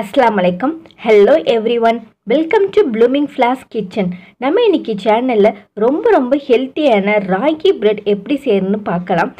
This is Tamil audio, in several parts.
அஸ்லாம் வலைக்கம் hello everyone welcome to blooming flowers kitchen நம்ம இன்னைக்கு சேனலில் ரொம்ப ரொம்ப ஹெல்த்தியான ராகி பிரெட் எப்படி செய்யணும்னு பார்க்கலாம்.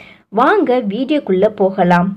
வாங்க வீடியோக்குள்ளே போகலாம்.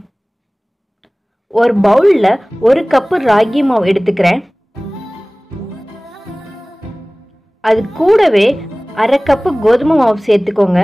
ஒரு பவுலில் ஒரு கப்பு ராகி மாவு எடுத்துக்கிறேன். அது கூடவே அரை கப்பு கோதுமை மாவு சேர்த்துக்கோங்க.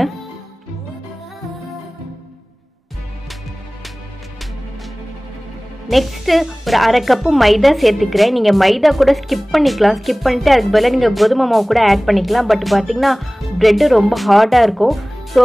நெக்ஸ்ட்டு ஒரு அரை கப்பு மைதா சேர்த்துக்கிறேன். நீங்கள் மைதா கூட ஸ்கிப் பண்ணிக்கலாம். ஸ்கிப் பண்ணிட்டு அதுக்கு பதிலாக நீங்கள் கோதுமை மாவு கூட ஆட் பண்ணிக்கலாம். பட் பார்த்திங்கன்னா ப்ரெட்டு ரொம்ப ஹார்டாக இருக்கும். ஸோ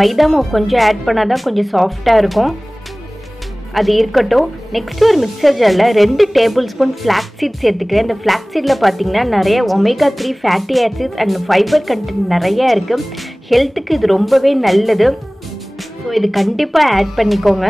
மைதா மாவு கொஞ்சம் ஆட் பண்ணால் தான் கொஞ்சம் சாஃப்டாக இருக்கும். அது இருக்கட்டும். நெக்ஸ்ட் ஒரு மிக்சர் ஜாரில் ரெண்டு டேபிள் ஸ்பூன் ஃப்ளாக் சீட் சேர்த்துக்கிறேன். இந்த ஃப்ளாக் சீடில் பார்த்தீங்கன்னா நிறைய omega three fatty acids and fibre content நிறையா இருக்குது ஹெல்த்துக்கு இது ரொம்பவே நல்லது. ஸோ இது கண்டிப்பாக ஆட் பண்ணிக்கோங்க.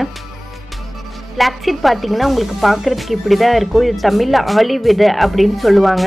ஃப்ளாக்ஸீட் பார்த்தீங்கன்னா உங்களுக்கு பார்க்குறதுக்கு இப்படி தான் இருக்கும். இது தமிழில் ஆலிவ் விதை அப்படின்னு சொல்லுவாங்க.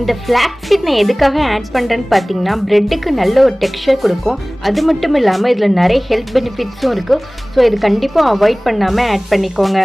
இந்த ஃப்ளாக்ஸீட் நான் எதுக்காக ஆட் பண்ணுறேன்னு பார்த்தீங்கன்னா ப்ரெட்டுக்கு நல்ல ஒரு டெக்ஸ்டர் கொடுக்கும். அது மட்டும் இல்லாமல் இதில் நிறைய ஹெல்த் பெனிஃபிட்ஸும் இருக்குது ஸோ இது கண்டிப்பாக அவாய்ட் பண்ணாமல் ஆட் பண்ணிக்கோங்க.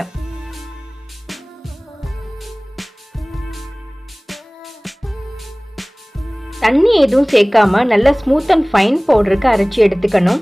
தண்ணி எதுவும் சேர்க்காம நல்லா ஸ்மூத் அண்ட் ஃபைன் பவுடருக்கு அரைச்சி எடுத்துக்கணும்.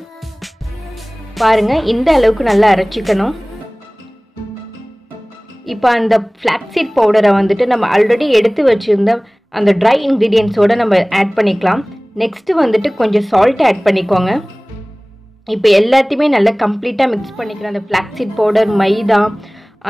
பாருங்கள் இந்த அளவுக்கு நல்லா அரைச்சிக்கணும். இப்போ அந்த ஃப்ளாக்ஸீட் பவுடரை வந்துட்டு நம்ம ஆல்ரெடி எடுத்து வச்சுருந்த அந்த ட்ரை இன்க்ரீடியன்ஸோடு நம்ம ஆட் பண்ணிக்கலாம். நெக்ஸ்ட்டு வந்துட்டு கொஞ்சம் சால்ட் ஆட் பண்ணிக்கோங்க. இப்போ எல்லாத்தையுமே நல்லா கம்ப்ளீட்டாக மிக்ஸ் பண்ணிக்கலாம் அந்த ஃப்ளாக்ஸீட் பவுடர் மைதா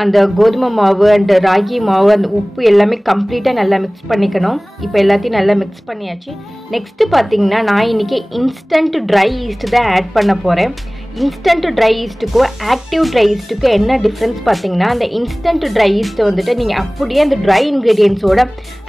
அந்த கோதுமை மாவு அண்ட் ராகி மாவு அந்த உப்பு எல்லாமே கம்ப்ளீட்டாக நல்லா மிக்ஸ் பண்ணிக்கணும். இப்போ எல்லாத்தையும் நல்லா மிக்ஸ் பண்ணியாச்சு. நெக்ஸ்ட்டு பார்த்தீங்கன்னா நான் இன்றைக்கி இன்ஸ்டன்ட் ட்ரை ஈஸ்ட் தான் ஆட் பண்ண போகிறேன் இன்ஸ்டன்ட் ட்ரை ஈஸ்ட்டுக்கும் ஆக்டிவ் ட்ரை ஈஸ்ட்டுக்கும் என்ன டிஃப்ரென்ஸ் பார்த்தீங்கன்னா அந்த இன்ஸ்டன்ட் ட்ரை ஈஸ்ட்டை வந்துட்டு நீங்கள் அப்படியே அந்த ட்ரை இன்க்ரீடியன்ஸோட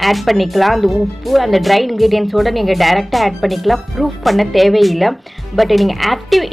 ஆட் பண்ணிக்கலாம். அந்த உப்பு அந்த ட்ரை இன்க்ரீடியன்ஸோட நீங்கள் டைரெக்டாக ஆட் பண்ணிக்கலாம். ப்ரூஃப் பண்ண தேவையில்லை. பட் நீங்கள் ஆக்டிவ்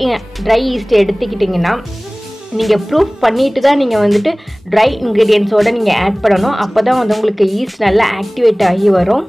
ட்ரை ஈஸ்ட்டை எடுத்துக்கிட்டிங்கன்னா நீங்கள் ப்ரூஃப் பண்ணிட்டு தான் நீங்கள் வந்துட்டு ட்ரை இன்க்ரீடியன்ஸோட நீங்கள் ஆட் பண்ணணும். அப்போ தான் வந்து உங்களுக்கு ஈஸ்ட் நல்லா ஆக்டிவேட் ஆகி வரும்.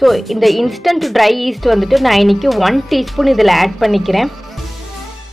ஸோ இந்த இன்ஸ்டன்ட் ட்ரை ஈஸ்ட் வந்துட்டு நான் இன்றைக்கி ஒன் டீஸ்பூன் இதில் ஆட் பண்ணிக்கிறேன்.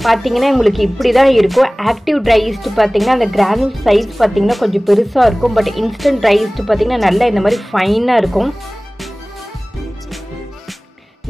பார்த்தீங்கன்னா உங்களுக்கு இப்படி தான் இருக்கும். ஆக்டிவ் ட்ரை ஈஸ்ட் பார்த்தீங்கன்னா அந்த கிரானுல் சைஸ் பார்த்தீங்கன்னா கொஞ்சம் பெருசாக இருக்கும். பட் இன்ஸ்டன்ட் ட்ரை ஈஸ்ட் பார்த்தீங்கன்னா நல்லா இந்த மாதிரி ஃபைனாக இருக்கும்.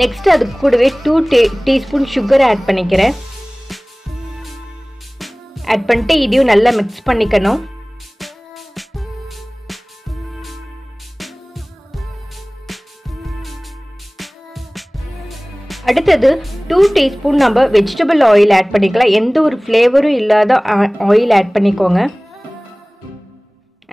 நெக்ஸ்ட் அது கூடவே two tea teaspoon sugar add பண்ணிக்கிறேன். ஆட் பண்ணிட்டு இதையும் நல்லா மிக்ஸ் பண்ணிக்கணும். அடுத்தது டூ டீஸ்பூன் நம்ம வெஜிடபிள் ஆயில் ஆட் பண்ணிக்கலாம். எந்த ஒரு ஃப்ளேவரும் இல்லாத ஆயில் ஆட் பண்ணிக்கோங்க.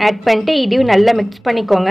ஆட் பண்ணிட்டு இதையும் நல்லா மிக்ஸ் பண்ணிக்கோங்க.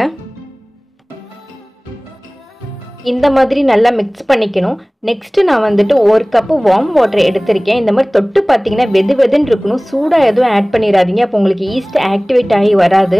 இந்த மாதிரி நல்லா மிக்ஸ் பண்ணிக்கணும். நெக்ஸ்ட்டு நான் வந்துட்டு ஒரு கப்பு வார்ம் வாட்டர் எடுத்திருக்கேன். இந்த மாதிரி தொட்டு பார்த்தீங்கன்னா வெது வெதுன்னு இருக்கணும். சூடாக எதுவும் ஆட் பண்ணிடாதீங்க. அப்போ உங்களுக்கு ஈஸ்ட் ஆக்டிவேட் ஆகி வராது.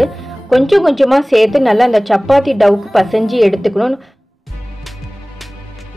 கொஞ்சம் கொஞ்சமாக சேர்த்து நல்லா அந்த சப்பாத்தி டவுக்கு பசைஞ்சு எடுத்துக்கணும்.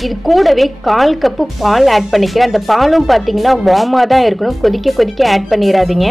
இது கூடவே கால் கப்பு பால் ஆட் பண்ணிக்கிறேன். அந்த பாலும் பார்த்தீங்கன்னா வார்மாக தான் இருக்கணும். கொதிக்க கொதிக்க ஆட் பண்ணிடாதீங்க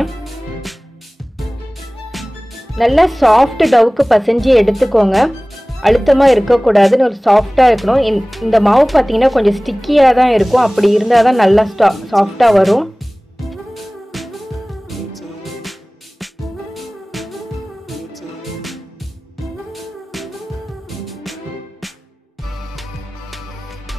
நல்லா சாஃப்ட் டவுக்கு பசைஞ்சு எடுத்துக்கோங்க. அழுத்தமாக இருக்கக்கூடாதுன்னு ஒரு சாஃப்டாக இருக்கணும். இந்த மாவு பார்த்தீங்கன்னா கொஞ்சம் ஸ்டிக்கியாக தான் இருக்கும். அப்படி இருந்தால் தான் நல்லா ஸ்டா சாஃப்டாக வரும்.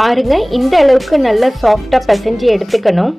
பாருங்க இந்த அளவுக்கு நல்லா சாஃப்டாக பசைஞ்சு எடுத்துக்கணும்.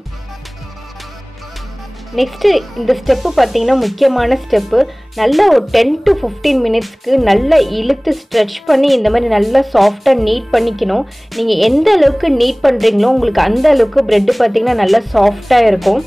நெக்ஸ்ட்டு இந்த ஸ்டெப்பு பார்த்தீங்கன்னா முக்கியமான ஸ்டெப்பு நல்லா ஒரு டென் டு ஃபிஃப்டீன் மினிட்ஸ்க்கு நல்லா இழுத்து ஸ்ட்ரெச் பண்ணி இந்த மாதிரி நல்லா சாஃப்டாக நீட் பண்ணிக்கணும். நீங்கள் எந்த அளவுக்கு நீட் பண்ணுறீங்களோ உங்களுக்கு அந்த அளவுக்கு ப்ரெட்டு பார்த்தீங்கன்னா நல்லா சாஃப்டாக இருக்கும்.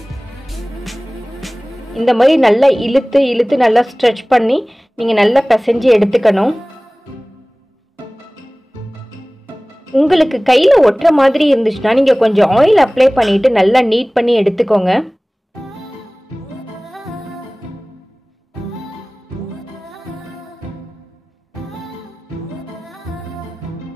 இந்த மாதிரி நல்லா இழுத்து இழுத்து நல்லா ஸ்ட்ரெச் பண்ணி நீங்கள் நல்லா பிசைஞ்சு எடுத்துக்கணும். உங்களுக்கு கையில் ஒட்டுற மாதிரி இருந்துச்சுன்னா நீங்கள் கொஞ்சம் ஆயில் அப்ளை பண்ணிவிட்டு நல்லா நீட் பண்ணி எடுத்துக்கோங்க.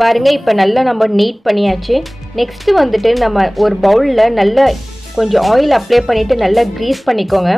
பாருங்க இப்போ நல்லா நம்ம நீட் பண்ணியாச்சு. நெக்ஸ்ட் வந்துட்டு நம்ம ஒரு பவுலில் நல்லா கொஞ்சம் ஆயில் அப்ளை பண்ணிவிட்டு நல்லா க்ரீஸ் பண்ணிக்கோங்க.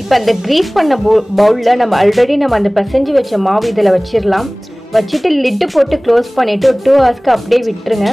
இப்போ அந்த க்ரீஸ் பண்ண பவுலில் நம்ம ஆல்ரெடி நம்ம அந்த பசஞ்சு வச்ச மாவு இதில் வச்சிடலாம் வச்சுட்டு லிட்டு போட்டு க்ளோஸ் பண்ணிவிட்டு ஒரு டூ ஹவர்ஸ்க்கு அப்படியே விட்டுருங்க.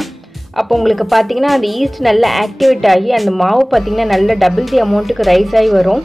அப்போ உங்களுக்கு பார்த்தீங்கன்னா அந்த ஈஸ்ட் நல்லா ஆக்டிவேட் ஆகி அந்த மாவு பார்த்தீங்கன்னா நல்ல டபுள் தி அமௌண்ட்டுக்கு ரைஸ் ஆகி வரும்.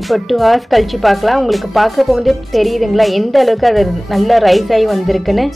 இப்போ டூ ஹவர்ஸ் கழித்து பார்க்கலாம். உங்களுக்கு பார்க்க போகும்போது தெரியுதுங்களா? எந்த அளவுக்கு அது நல்லா ரைஸ் ஆகி வந்திருக்குன்னு?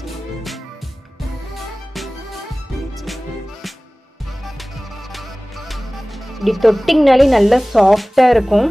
இப்படி தொட்டிங்கனாலே நல்லா சாஃப்டாக இருக்கும்.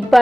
இப்போ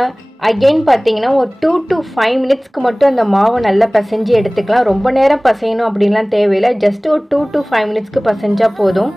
அகெயின் பார்த்தீங்கன்னா ஒரு டூ டு ஃபைவ் மினிட்ஸ்க்கு மட்டும் அந்த மாவை நல்லா பிசைஞ்சு எடுத்துக்கலாம். ரொம்ப நேரம் பசையணும் அப்படின்லாம் தேவையில்லை. ஜஸ்ட் ஒரு டூ டு ஃபைவ் மினிட்ஸ்க்கு பசைஞ்சால் போதும்.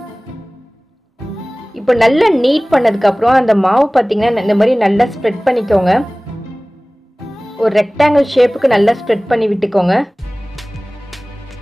இப்போ நல்லா நீட் பண்ணதுக்கப்புறம் அந்த மாவு பார்த்தீங்கன்னா இந்த மாதிரி நல்லா ஸ்ப்ரெட் பண்ணிக்கோங்க. ஒரு ரெக்டாங்கிள் ஷேப்புக்கு நல்லா ஸ்ப்ரெட் பண்ணி விட்டுக்கோங்க.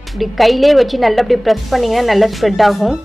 இப்படி கையிலே வச்சு நல்லா இப்படி ப்ரெஸ் பண்ணிங்கன்னா நல்லா ஸ்ப்ரெட் ஆகும்.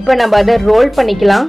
இப்போ நம்ம அதை ரோல் பண்ணிக்கலாம்.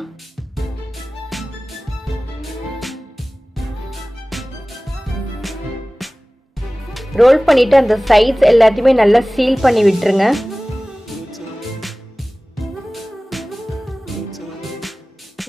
ரோல் பண்ணிவிட்டு அந்த சைட்ஸ் எல்லாத்தையுமே நல்லா சீல் பண்ணி விட்டுருங்க.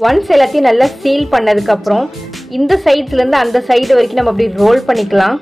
ஒன்ஸ் எல்லாத்தையும் நல்லா சீல் பண்ணதுக்கப்புறம் இந்த சைட்ஸ்லேருந்து அந்த சைடு வரைக்கும் நம்ம அப்படி ரோல் பண்ணிக்கலாம்.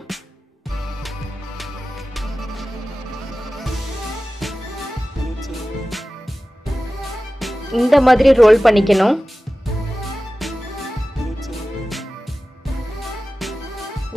இந்த மாதிரி ரோல் பண்ணிக்கணும்.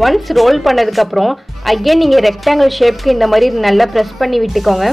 ஒன்ஸ் ரோல் பண்ணதுக்கப்புறம் அகைன் நீங்கள் ரெக்டாங்கிள் ஷேப்க்கு இந்த மாதிரி நல்லா ப்ரெஸ் பண்ணி விட்டுக்கோங்க.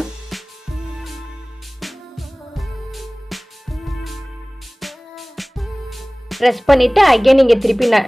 ப்ரெஸ் பண்ணிவிட்டு அகைன் நீங்கள் திருப்பி ந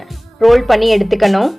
ரோல் பண்ணி எடுத்துக்கணும்.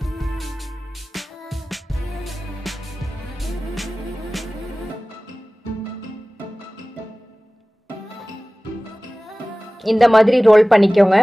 இந்த மாதிரி ரோல் பண்ணிக்கோங்க.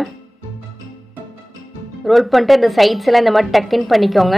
ரோல் பண்ணிட்டு அந்த சைட்ஸ் எல்லாம் இந்த மாதிரி டக்குன்னு பண்ணிக்கோங்க.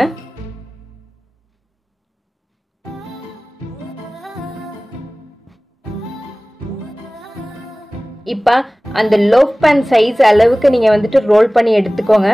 இப்போ அந்த லோஃப் பேன் சைஸ் அளவுக்கு நீங்கள் வந்துட்டு ரோல் பண்ணி எடுத்துக்கோங்க.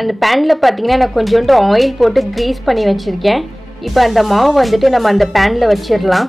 அந்த பேனில் பார்த்தீங்கன்னா நான் கொஞ்சோண்டு ஆயில் போட்டு க்ரீஸ் பண்ணி வச்சுருக்கேன். இப்போ அந்த மாவு வந்துட்டு நம்ம அந்த பேனில் வச்சிடலாம்.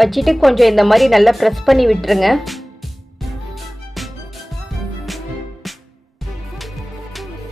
வச்சுட்டு கொஞ்சம் இந்த மாதிரி நல்லா ப்ரெஸ் பண்ணி விட்டுருங்க.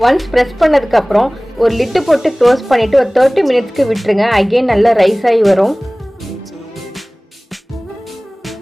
ஒன்ஸ் ப்ரெஸ் பண்ணதுக்கப்புறம் ஒரு லிட்டு போட்டு க்ளோஸ் பண்ணிவிட்டு ஒரு தேர்ட்டி மினிட்ஸ்க்கு விட்டுருங்க. அகெயின் நல்லா ரைஸ் ஆகி வரும்.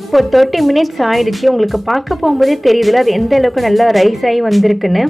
இப்போ தேர்ட்டி மினிட்ஸ் ஆயிடுச்சு. உங்களுக்கு பார்க்க போகும்போதே தெரியுதுல அது எந்த அளவுக்கு நல்லா ரைஸ் ஆகி வந்திருக்குன்னு.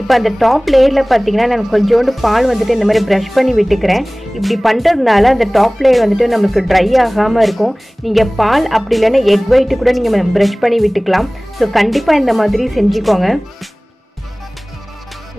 இப்போ அந்த டாப் லேயரில் பார்த்தீங்கன்னா நான் கொஞ்சோண்டு பால் வந்துட்டு இந்த மாதிரி ப்ரஷ் பண்ணி விட்டுக்கிறேன். இப்படி பண்ணுறதுனால அந்த டாப் லேயர் வந்துட்டு நமக்கு ட்ரை ஆகாமல் இருக்கும். நீங்கள் பால் அப்படி இல்லைன்னா எக் ஒயிட்டு கூட நீங்கள் ப்ரஷ் பண்ணி விட்டுக்கலாம். ஸோ கண்டிப்பாக இந்த மாதிரி செஞ்சுக்கோங்க.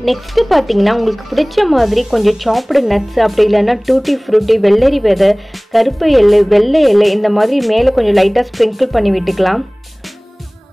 நெக்ஸ்ட்டு பார்த்தீங்கன்னா உங்களுக்கு பிடிச்ச மாதிரி கொஞ்சம் சாப்பிடு நட்ஸ் அப்படி இல்லைன்னா டூட்டி ஃப்ரூட்டி வெள்ளரி விதை கருப்பு எள்ளு வெள்ளை எள்ளு இந்த மாதிரி மேலே கொஞ்சம் லைட்டாக ஸ்ப்ரிங்கிள் பண்ணி விட்டுக்கலாம்.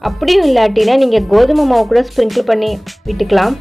அப்படியும் இல்லாட்டினா நீங்கள் கோதுமை மாவு கூட ஸ்ப்ரிங்கிள் பண்ணி விட்டுக்கலாம்.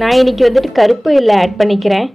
நான் இன்றைக்கி வந்துட்டு கருப்பு எள்ளை ஆட் பண்ணிக்கிறேன்.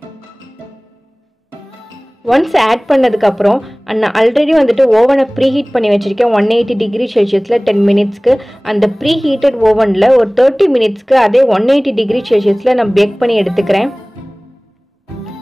ஒன்ஸ் ஆட் பண்ணதுக்கப்புறம் நான் ஆல்ரெடி வந்துட்டு ஓவனை ப்ரீ ஹீட் பண்ணி வச்சுருக்கேன். ஒன் எயிட்டி டிகிரி செல்சியஸில் டென் மினிட்ஸ்க்கு அந்த ப்ரீ ஹீட்டட் ஓவனில் ஒரு தேர்ட்டி மினிட்ஸ்க்கு அதே ஒன் எயிட்டி டிகிரி செல்சியஸில் நான் பேக் பண்ணி எடுத்துக்கிறேன்.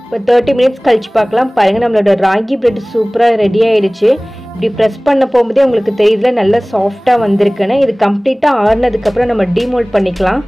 இப்போ தேர்ட்டி மினிட்ஸ் கழிச்சு பார்க்கலாம். பாருங்கள் நம்மளோட ராகி பிரெட் சூப்பராக ரெடி ஆயிடுச்சு. இப்படி ப்ரெஸ் பண்ண போகும்போதே உங்களுக்கு தெரியுதுல நல்லா சாஃப்டாக வந்திருக்குன்னு. இது கம்ப்ளீட்டாக ஆறுனதுக்கப்புறம் நம்ம டிமோல்ட் பண்ணிக்கலாம்.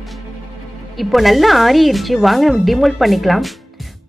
இப்போ நல்லா ஆறிடுச்சு. வாங்க நம்ம டிமோல்ட் பண்ணிக்கலாம்.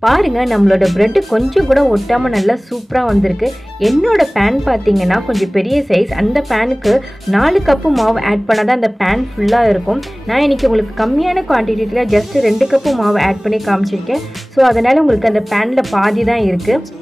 பாருங்கள் நம்மளோட ப்ரெட்டு கொஞ்சம் கூட ஒட்டாமல் நல்லா சூப்பராக வந்திருக்கு. என்னோட பேன் பார்த்தீங்கன்னா கொஞ்சம் பெரிய சைஸ் அந்த பேனுக்கு நாலு கப்பு மாவு ஆட் பண்ணால் தான் அந்த பேன் ஃபுல்லாக இருக்கும். நான் இன்றைக்கி உங்களுக்கு கம்மியான குவான்டிட்டியில் ஜஸ்ட் ரெண்டு கப்பு மாவு ஆட் பண்ணி காமிச்சிருக்கேன். ஸோ அதனால் உங்களுக்கு அந்த பேனில் பாதி தான் இருக்குது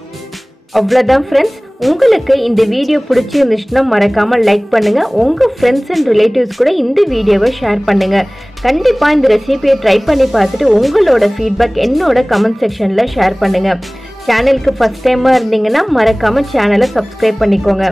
அவ்வளோதான் ஃப்ரெண்ட்ஸ் உங்களுக்கு இந்த வீடியோ பிடிச்சிருந்துச்சுன்னா மறக்காமல் லைக் பண்ணுங்கள் உங்கள் ஃப்ரெண்ட்ஸ் அண்ட் ரிலேட்டிவ்ஸ் கூட இந்த வீடியோவை ஷேர் பண்ணுங்கள் கண்டிப்பாக இந்த ரெசிபியை ட்ரை பண்ணி பார்த்துட்டு உங்களோட ஃபீட்பேக் என்னோட கமெண்ட் செக்ஷனில் ஷேர் பண்ணுங்கள் சேனலுக்கு ஃபஸ்ட் டைமாக இருந்தீங்கன்னா மறக்காமல் சேனலை சப்ஸ்கிரைப் பண்ணிக்கோங்க.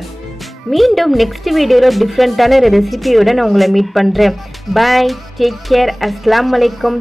மீண்டும் நெக்ஸ்ட் வீடியோவில் டிஃப்ரெண்ட்டான ரெசிபியோட நான் உங்களை மீட் பண்ணுறேன் பாய் டேக் கேர் அஸ்லாம் வலைக்கம்